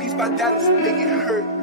beats by Dallas, make it hurt.